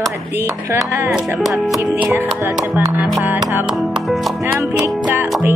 สวัสดีค่ะสำหรับคลิปนี้นะคะ เราจะมาพาทำน้ำพริกกะปิ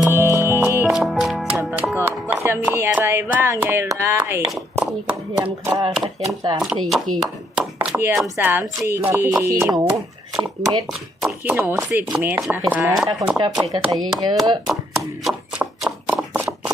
ส่วนประกอบก็จะมีอะไรบ้างยายไรมีกระเทียมค่ะกระเทียมสามสี่กีบเทียมสามสี่เรากีพริกขี้บหนูสิบเม็ดพริกขี้หนูสิบเม็ดนะเผ็ดคะนะถ้าคนชอบเผ็ดก็ใส่เยอะ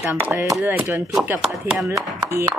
ตำไปเรื่อยจนพริกกับกระเทียมละเอียด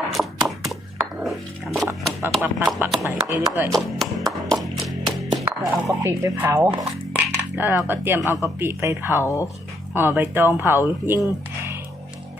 ตำปักปักปักปักปักใส่ไปเรื่อยๆ แล้วเอากะปิไปเผา แล้วเราก็เตรียมเอากะปิไปเผาห่อใบตองเผายิ่ง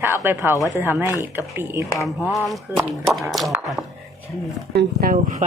ถ้าเอาไปเผาก็จะทำให้กะปิมีความหอมขึ้นนะคะบอกก่อนเตาไฟ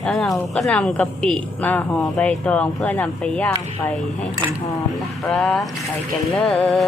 แล้วเราก็นำกะปิมาห่อใบตองเพื่อนำไปย่างไฟให้หอมๆนะคะไปกันเล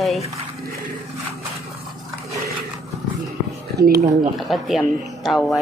ยอันนี้ลงก่อนแล้วก็เตรียมเตาไว้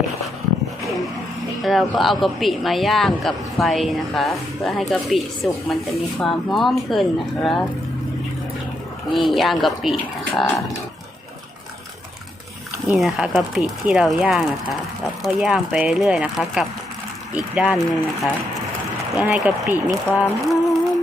เราก็เอากะปิมาย่างกับไฟนะคะ เพื่อให้กะปิสุกมันจะมีความหอมขึ้นนะคะนี่ย่างกะปินะคะนี่นะคะกะปิที่เราย่างนะคะ แล้วก็ย่างไปเรื่อยนะคะ กับอีกด้านหนึ่งนะคะ เพื่อให้กะปิมีความหอม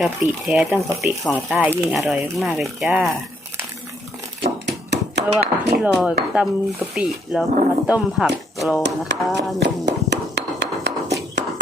กะปิแท้ต้องกะปิของใต้ยิ่งอร่อยมากเลยจ้า ระหว่างที่รอตำกะปิเราก็มาต้มผักโรยนะคะนี่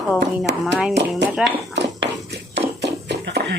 พอมีหน่อไม้มีมะระตะไคร้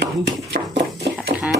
ผัดให้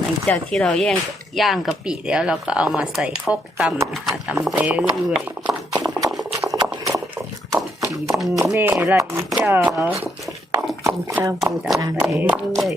หลังจากที่เราย่างย่างกะปิแล้วเราก็เอามาใส่ครกตำนะคะตำไปเรื่อยสีมือแม่ไรจ้ากินข้าวปูตาไปไปเรื่อย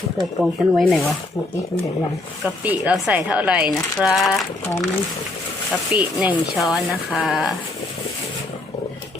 ตัวปองฉันไว้ไหนวะเมื่อกี้ฉันเดี๋ยวลองกะปิเราใส่เท่าไหร่นะคะตอนนี้กะปิหนึ่งช้อนนะคะ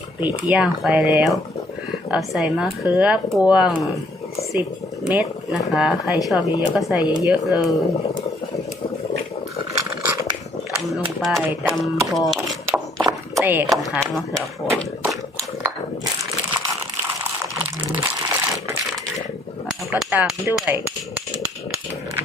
กะปิที่ย่างไปแล้ว เราใส่มะเขือพวงสิบเม็ดนะคะ ใครชอบเยอะๆก็ใส่เยอะๆเลยตำลงไปตำพอแตกนะคะมะเขือพวง แล้วก็ตามด้วย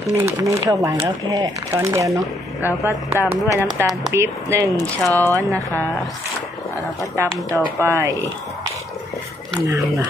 ไม่ไม่ชอบหวานก็แค่ช้อนเดียวเนาะเราก็ตามด้วยน้ำตาลปี๊บหนึ่งช้อนนะคะแล้วเราก็ตำต่อไปมะนาวล่ะ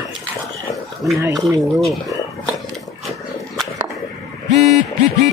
มะนาวอีกหนึ่งลูก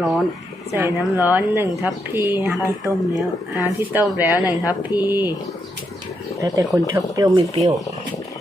ร้อนใส่น้ำร้อนหนึ่งทัพพีนะคะน้ำที่ต้มแล้วน้ำที่ต้มแล้วหนึ่งทัพพี แล้วแต่คนชอบเปรี้ยวไม่เปรี้ยว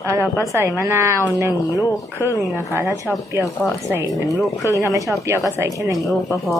แล้วเราก็ใส่มะนาวหนึ่งลูกครึ่งนะคะ ถ้าชอบเปรี้ยวก็ใส่หนึ่งลูกครึ่ง ถ้าไม่ชอบเปรี้ยวก็ใส่แค่หนึ่งลูกก็พอ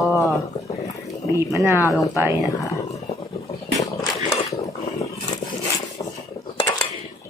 บีบมะนาวลงไปนะคะ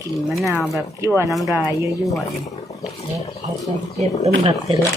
กลิ่นมะนาวแบบยั่วน้ำลายยั่วๆเลยแล้วเอาไปเปรี้ยวต้มผักเสร็จแล้ว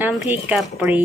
น้ำพริกกะปรี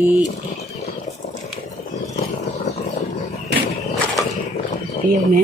เปรี้ยวไหม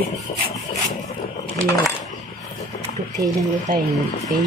เปรี้ยวทุกทีนึงก็ใส่ปรี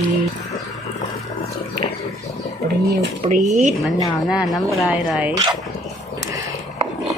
เปรี้ยวปรี๊ดมะนาวหน้าน้ำลายไหล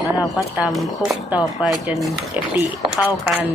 แล้วเราก็ตำคลุกต่อไปจนกะปิเข้ากัน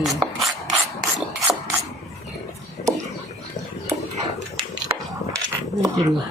ไม่กินว่ะ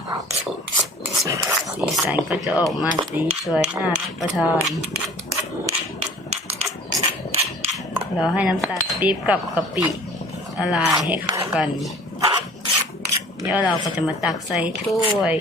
สีสันก็จะออกมาสีสวยน่ารับประทาน เราให้น้ำตาลปี๊บกับกะปิละลายให้เข้ากันแล้วเราก็จะมาตักใส่ถ้วย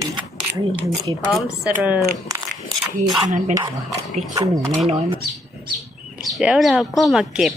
เฮ้ยลืมเก็บพร้อมเสิร์ฟพี่อันนั้นเป็นอะไรพริกขี้หนูน้อยๆมาแล้วเราก็มาเก็บ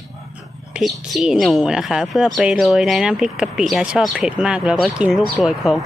พริกขี้หนูนะคะ เพื่อไปโรยในน้ำพริกกะปิถ้าชอบเผ็ดมากเราก็กินลูกโรยของ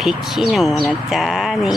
พริกขี้หนูนะจ๊ะนี่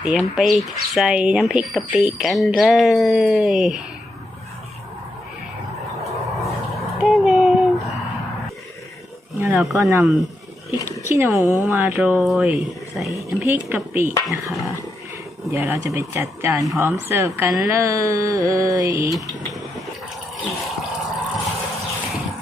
เตรียมไปใส่น้ำพริกกะปิกันเลยเต้น แล้วเราก็นำพริกขี้หนูมาโรย ใส่น้ำพริกกะปินะคะ เดี๋ยวเราจะไปจัดจานพร้อมเสิร์ฟกันเลย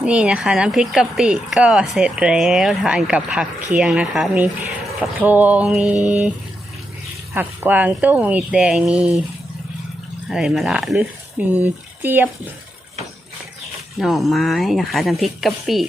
นี่นะคะน้ำพริกกะปิก็เสร็จแล้วทานกับผักเคียงนะคะ มีผักโทงมีผักกวางตุ้งมีแดงมีอะไรมาละหรือมีเจี๊ยบ หน่อไม้นะคะน้ำพริกกะปิ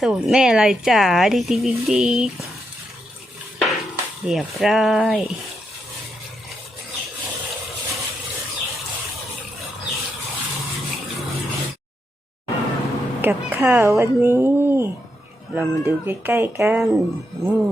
สูตรแม่อะไรจ๋าดิดิดิดิเรียบร้อยกับข้าววันนี้ เรามาดูใกล้ๆกันนี่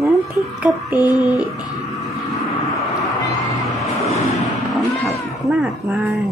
น้ำพริกกะปิพร้อมผักมากมาย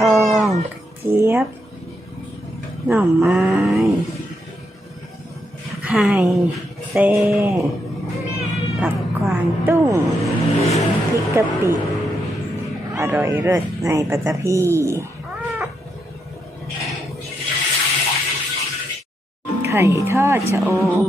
ทองกระเจี๊ยบ หน่อไม้ไข่เต้ผักกวางตุ้งพริกกะปิ อร่อยเลิศในปัจจพีไข่ทอดชะอม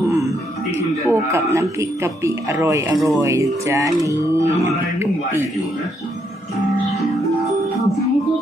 คู่กับน้ำพริกกะปิอร่อยอร่อยจ้านี่น้ำพริกกะปิ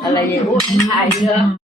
อะไรเ